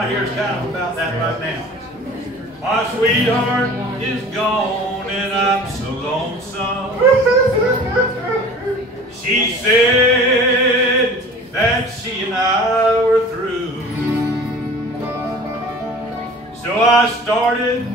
right here is kind of about that right now. My sweetheart is gone and I'm so lonesome. She said that she and I were through. So I started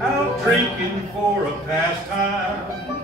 out drinking for a pastime.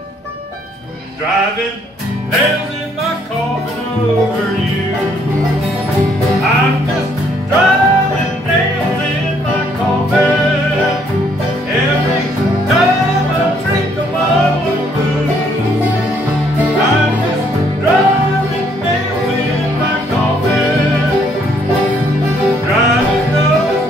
Driving nails in my coffin over you.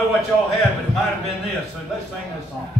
know what y'all had, but it might have been this. So let's sing this song.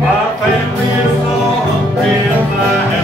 My family is so hungry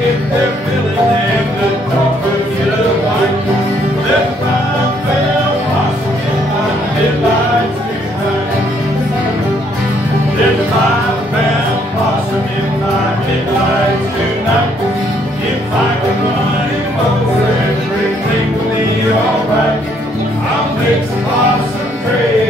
fix, pass, and pray.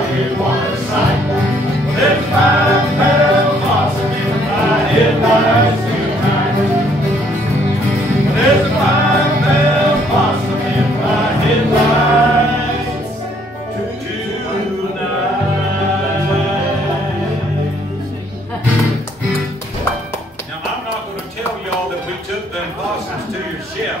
took them possums to your ship,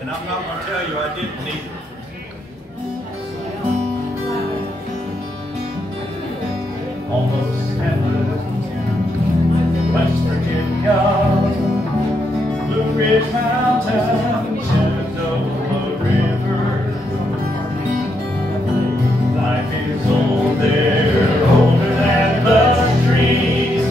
And I'm not going to tell you I didn't either.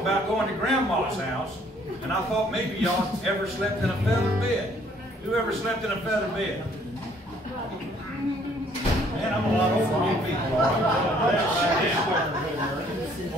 about going to grandma's house, and I thought maybe y'all ever slept in a feather bed. Who ever slept in a feather bed? Man, I'm a lot older than people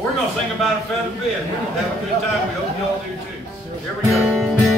we're going to sing about a feather bed. We're going to have a good time. We hope y'all do too. Here we go.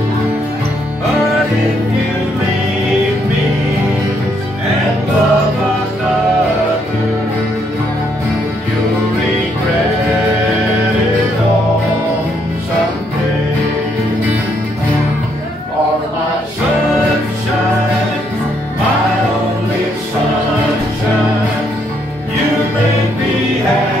Make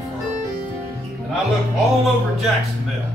And I looked all over Jacksonville.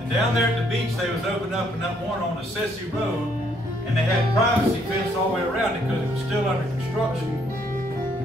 And down there at the beach, they was opening up and up one on Sissy Road, and they had privacy fence all the way around it because it was still under construction.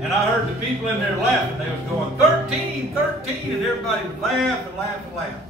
And I heard the people in there laughing. They was going 13, 13, and everybody would laugh and laugh and laugh.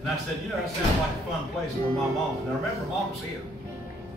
And I said, you know, that sounds like a fun place for my mom. And I remember mom was here.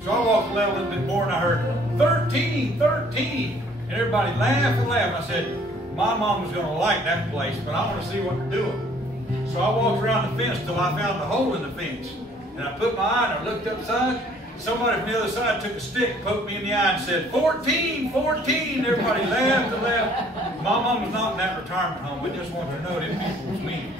So I walked a little bit more and I heard 13, 13. And everybody laughed and laughed. I said, my mom was going to like that place, but I want to see what they're doing. So I walked around the fence till I found the hole in the fence. And I put my eye and I looked upside. Somebody from the other side took a stick, poked me in the eye, and said, 14, 14. Everybody laughed and laughed. My mom was not in that retirement home. We just wanted to know them people was mean.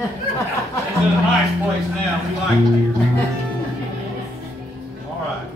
It's in a nice place now. We like it here. All right.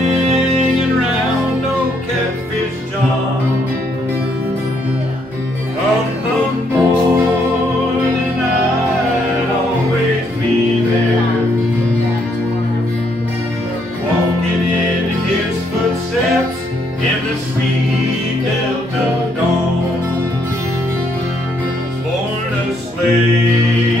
Slave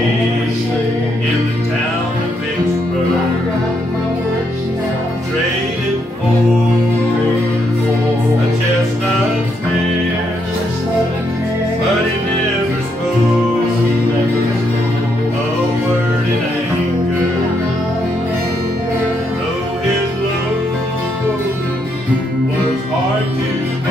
in the town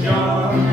jar.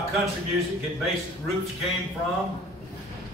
About country music, its basic roots came from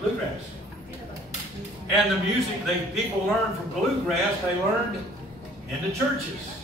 bluegrass. And the music they people learned from bluegrass, they learned in the churches.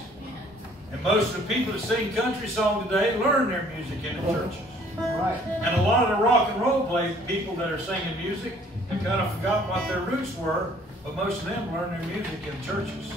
And most of the people that sing country song today learn their music in the churches. Right. And a lot of the rock and roll play people that are singing music have kind of forgot what their roots were, but most of them learned their music in churches.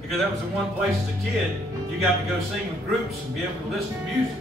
Because that was the one place as a kid you got to go sing with groups and be able to listen to music,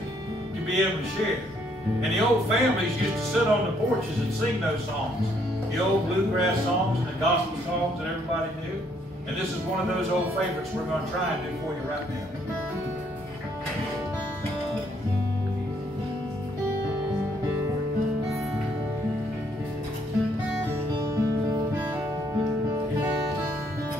to be able to share. And the old families used to sit on the porches and sing those songs. The old bluegrass songs and the gospel songs that everybody knew. And this is one of those old favorites we're going to try and do for you right now.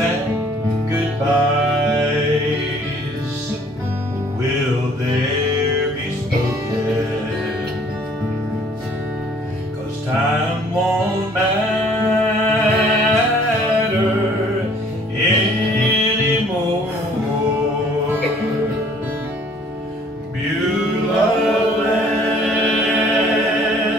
Sad goodbyes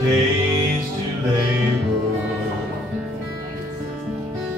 days to labor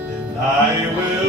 then I will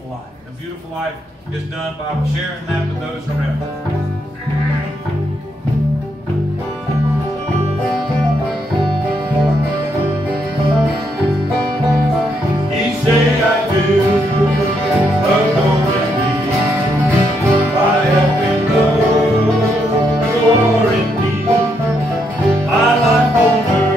beautiful life. And a beautiful life is done by sharing that with those around.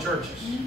Churches.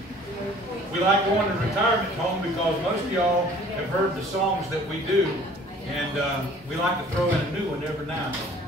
We like going to retirement home because most of y'all have heard the songs that we do, and uh, we like to throw in a new one every now and then.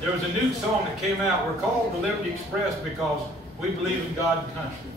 There was a new song that came out. We're called the Liberty Express because we believe in God and country.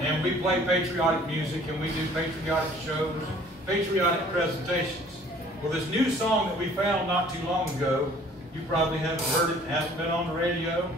And we play patriotic music and we do patriotic shows, patriotic presentations. Well, this new song that we found not too long ago, you probably haven't heard it, it hasn't been on the radio.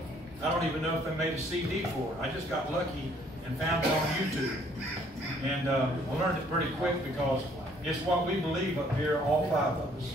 I don't even know if they made a CD for it. I just got lucky and found it on YouTube. And uh, I learned it pretty quick because it's what we believe up here, all five of us.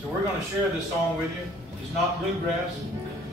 So we're going to share this song with you. It's not bluegrass.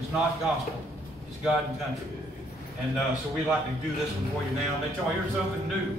It's not gospel. It's God and country. And uh, so we'd like to do this one for you now. Let y'all hear something new.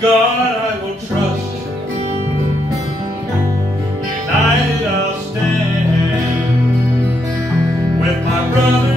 God I will trust. United I'll stand with my brothers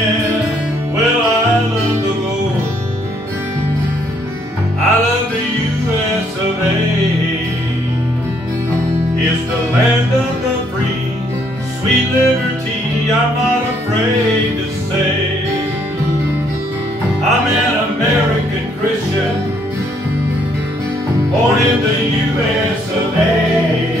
the U.S. of A.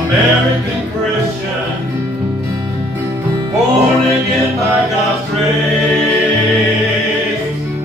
American Christian, born again by God's grace.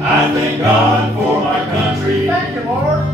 I thank God for my country, Thank you, Lord.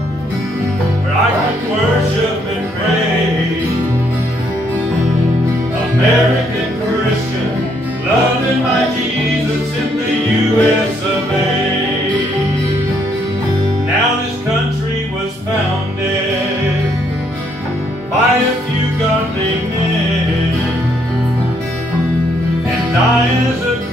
where I can worship and pray. American Christian, loving my Jesus in the U.S.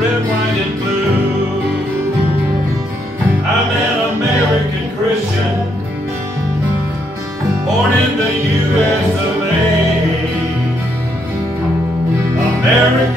red, white, and blue. I'm an American Christian, born in the U.S. of A. American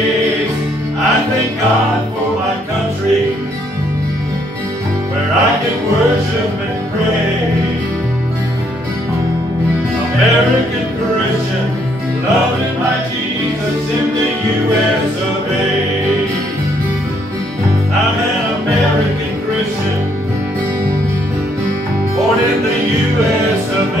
born in the U.S. of A.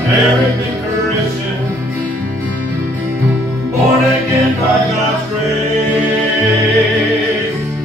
American Christian, born again by God's grace.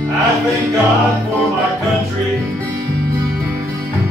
I thank God for my country,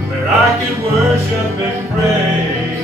where I can worship and pray.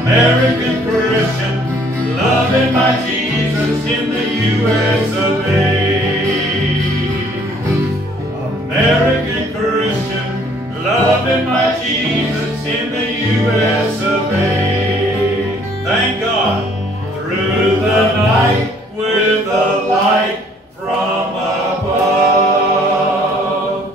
American Christian, loving my Jesus in the U.S.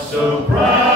so proud.